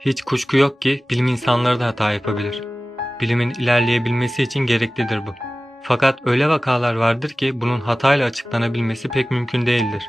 Hiç kuşku yok ki bilim insanları da hata yapabilir. Bilimin ilerleyebilmesi için gereklidir bu. Fakat öyle vakalar vardır ki bunun hatayla açıklanabilmesi pek mümkün değildir.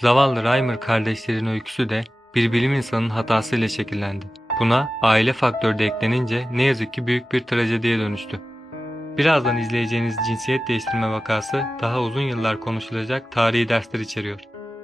Zavallı Reimer kardeşlerin öyküsü de bir bilim insanının hatasıyla şekillendi. Buna aile faktörü de eklenince ne yazık ki büyük bir trajediye dönüştü. Birazdan izleyeceğiniz cinsiyet değiştirme vakası daha uzun yıllar konuşulacak tarihi dersler içeriyor.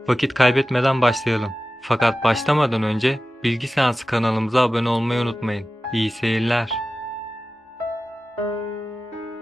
Vakit kaybetmeden başlayalım. Fakat başlamadan önce Bilgi Seansı kanalımıza abone olmayı unutmayın. İyi seyirler.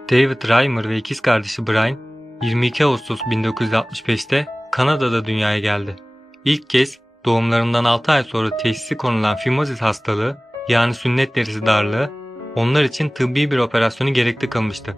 David Reimer ve ikiz kardeşi Brian 22 Ağustos 1965'te Kanada'da dünyaya geldi. İlk kez doğumlarından 6 ay sonra teşhisi konulan fimozis hastalığı yani sünnet derisi darlığı onlar için tıbbi bir operasyonu gerekli kılmıştı.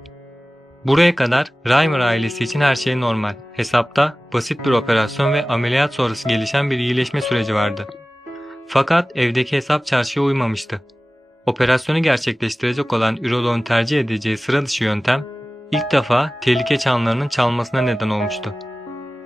Buraya kadar Reimer ailesi için her şey normal. Hesapta basit bir operasyon ve ameliyat sonrası gelişen bir iyileşme süreci vardı. Fakat evdeki hesap çarşıya uymamıştı. Operasyonu gerçekleştirecek olan üroloğun tercih edeceği sıra dışı yöntem ilk defa tehlike çanlarının çalmasına neden olmuştu.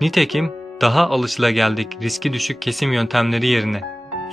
Nitekim daha alışılageldik riski düşük kesim yöntemleri yerine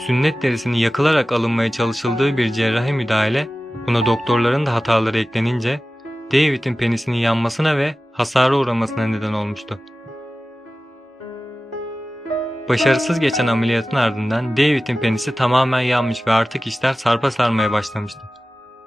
sünnet derisinin yakılarak alınmaya çalışıldığı bir cerrahi müdahale buna doktorların da hataları eklenince David'in penisinin yanmasına ve hasara uğramasına neden olmuştu. Başarısız geçen ameliyatın ardından David'in penisi tamamen yanmış ve artık işler sarpa sarmaya başlamıştı.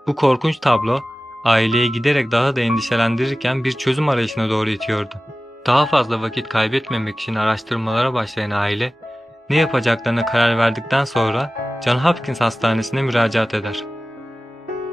Bu korkunç tablo aileyi giderek daha da endişelendirirken bir çözüm arayışına doğru itiyordu. Daha fazla vakit kaybetmemek için araştırmalara başlayan aile ne yapacaklarına karar verdikten sonra John Hopkins Hastanesi'ne müracaat eder.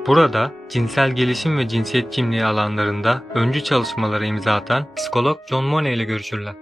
Burada cinsel gelişim ve cinsiyet kimliği alanlarında öncü çalışmalara imza atan psikolog John Money ile görüşürler.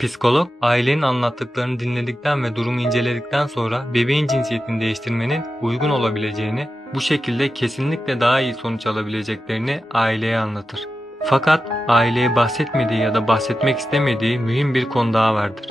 Psikolog, ailenin anlattıklarını dinledikten ve durumu inceledikten sonra bebeğin cinsiyetini değiştirmenin uygun olabileceğini, bu şekilde kesinlikle daha iyi sonuç alabileceklerini aileye anlatır. Fakat aileye bahsetmediği ya da bahsetmek istemediği mühim bir konu daha vardır.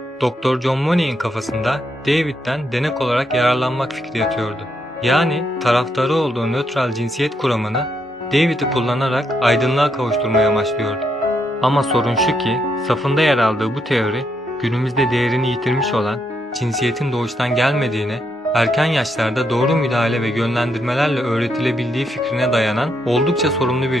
Doktor John Money'in kafasında David'den denek olarak yararlanmak fikri yatıyordu. Yani taraftarı olduğu nötral cinsiyet kuramını David'i kullanarak aydınlığa kavuşturmaya amaçlıyordu. Ama sorun şu ki safında yer aldığı bu teori günümüzde değerini yitirmiş olan cinsiyetin doğuştan gelmediğine, erken yaşlarda doğru müdahale ve yönlendirmelerle öğretilebildiği fikrine dayanan oldukça sorumlu bir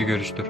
görüştür.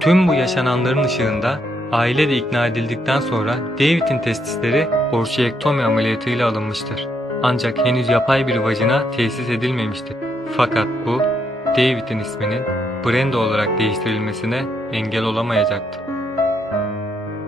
Tüm bu yaşananların ışığında aile de ikna edildikten sonra David'in testisleri orşiyektomi ameliyatıyla alınmıştır. Ancak henüz yapay bir vajina tesis edilmemiştir. Fakat bu David'in isminin Brenda olarak değiştirilmesine engel olamayacaktı.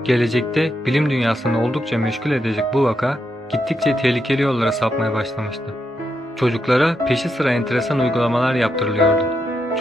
Gelecekte bilim dünyasını oldukça meşgul edecek bu vaka gittikçe tehlikeli yollara sapmaya başlamıştı. Çocuklara peşi sıra enteresan uygulamalar yaptırılıyordu.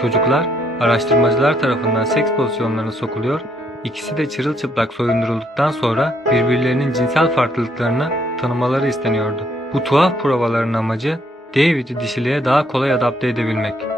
Çocuklar araştırmacılar tarafından seks pozisyonlarına sokuluyor, ikisi de çırılçıplak soyundurulduktan sonra birbirlerinin cinsel farklılıklarını tanımaları isteniyordu. Bu tuhaf provaların amacı David'i dişiliğe daha kolay adapte edebilmek.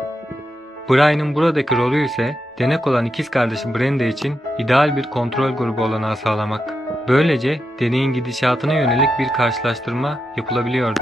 Brian'ın buradaki rolü ise denek olan ikiz kardeşi Brenda için ideal bir kontrol grubu olanağı sağlamak. Böylece deneyin gidişatına yönelik bir karşılaştırma yapılabiliyordu.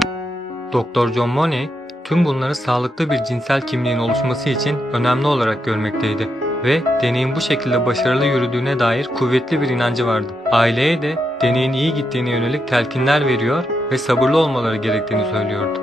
Doktor John Money tüm bunları sağlıklı bir cinsel kimliğin oluşması için önemli olarak görmekteydi ve deneyin bu şekilde başarılı yürüdüğüne dair kuvvetli bir inancı vardı. Aileye de deneyin iyi gittiğine yönelik telkinler veriyor ve sabırlı olmaları gerektiğini söylüyordu.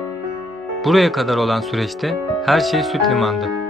Buraya kadar olan süreçte her şey süt limandı.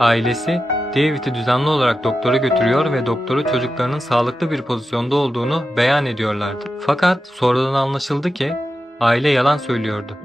Ailesi David'i düzenli olarak doktora götürüyor ve doktoru çocuklarının sağlıklı bir pozisyonda olduğunu beyan ediyorlardı. Fakat sonradan anlaşıldı ki aile yalan söylüyordu.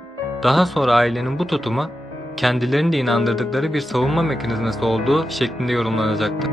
Daha sonra ailenin bu tutumu kendilerini de inandırdıkları bir savunma mekanizması olduğu şeklinde yorumlanacaktı.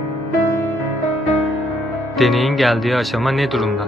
Deneyin geldiği aşama ne durumda?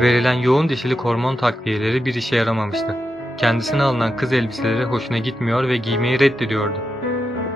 Verilen yoğun dişilik hormon takviyeleri bir işe yaramamıştı. Kendisine alınan kız elbiseleri hoşuna gitmiyor ve giymeyi reddediyordu.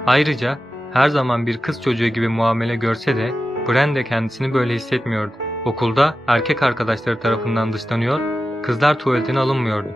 Ayrıca her zaman bir kız çocuğu gibi muamele görse de Brenda kendisini böyle hissetmiyordu. Okulda erkek arkadaşları tarafından dışlanıyor, kızlar tuvaletine alınmıyordu.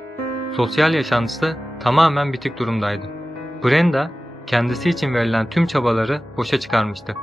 Sosyal yaşantısı tamamen bitik durumdaydı. Brenda kendisi için verilen tüm çabaları boşa çıkarmıştı.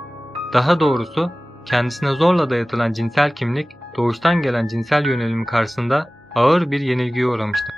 Daha doğrusu kendisine zorla dayatılan cinsel kimlik doğuştan gelen cinsel yönelim karşısında ağır bir yenilgiye uğramıştı.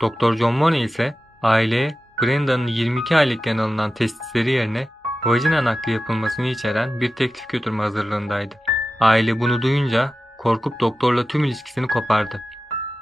Doktor John Money ise aileye Brenda'nın 22 aylıkken alınan testisleri yerine vajina nakli yapılmasını içeren bir teklif götürme hazırlığındaydı. Aile bunu duyunca korkup doktorla tüm ilişkisini kopardı.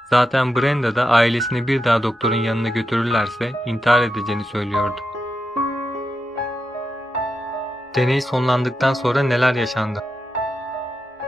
Zaten Brenda da ailesini bir daha doktorun yanına götürürlerse intihar edeceğini söylüyordu. Deney sonlandıktan sonra neler yaşandı?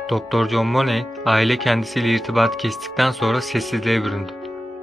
Doktor John Money, aile kendisiyle irtibat kestikten sonra sessizliğe büründü.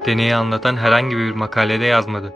Deneyi anlatan herhangi bir makalede yazmadı.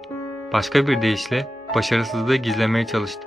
Başka bir deyişle başarısızlığı gizlemeye çalıştı.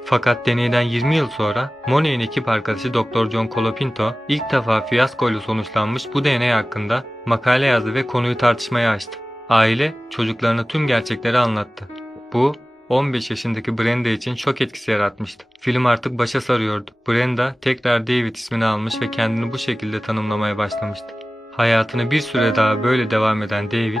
Fakat deneyden 20 yıl sonra Money'in ekip arkadaşı Dr. John Colapinto ilk defa fiyaskoyla sonuçlanmış bu deney hakkında makale yazdı ve konuyu tartışmaya açtı. Aile çocuklarına tüm gerçekleri anlattı. Bu 15 yaşındaki Brenda için şok etkisi yaratmıştı. Film artık başa sarıyordu. Brenda tekrar David ismini almış ve kendini bu şekilde tanımlamaya başlamıştı. Hayatını bir süre daha böyle devam eden David,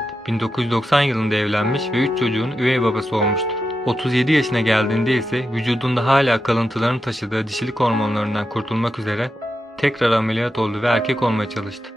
1990 yılında evlenmiş ve 3 çocuğun üvey babası olmuştur. 37 yaşına geldiğinde ise vücudunda hala kalıntılarını taşıdığı dişilik hormonlarından kurtulmak üzere tekrar ameliyat oldu ve erkek olmaya çalıştı.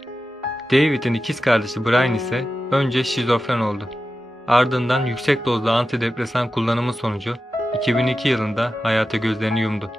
David'in ikiz kardeşi Brian ise önce şizofren oldu. Ardından yüksek dozda antidepresan kullanımı sonucu 2002 yılında hayata gözlerini yumdu.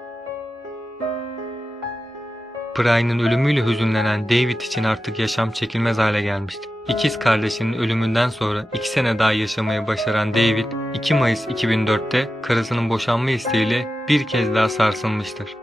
Brian'ın ölümüyle hüzünlenen David için artık yaşam çekilmez hale gelmişti. İkiz kardeşinin ölümünden sonra 2 sene daha yaşamayı başaran David, 2 Mayıs 2004'te karısının boşanma isteğiyle bir kez daha sarsılmıştır.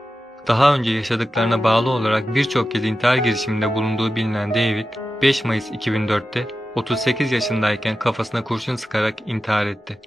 Daha önce yaşadıklarına bağlı olarak birçok kez intihar girişiminde bulunduğu bilinen David, 5 Mayıs 2004'te 38 yaşındayken kafasına kurşun sıkarak intihar etti.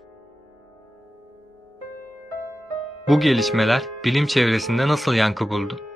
Bu gelişmeler bilim çevresinde nasıl yankı buldu?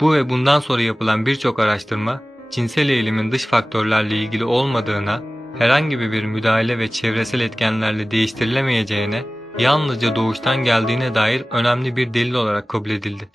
Bu ve bundan sonra yapılan birçok araştırma, cinsel eğilimin dış faktörlerle ilgili olmadığına, herhangi bir müdahale ve çevresel etkenlerle değiştirilemeyeceğine, yalnızca doğuştan geldiğine dair önemli bir delil olarak kabul edildi.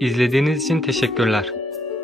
İzlediğiniz için teşekkürler.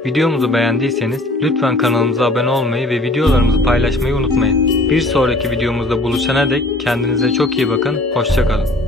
Videomuzu beğendiyseniz lütfen kanalımıza abone olmayı ve videolarımızı paylaşmayı unutmayın. Bir sonraki videomuzda buluşana dek kendinize çok iyi bakın, hoşçakalın.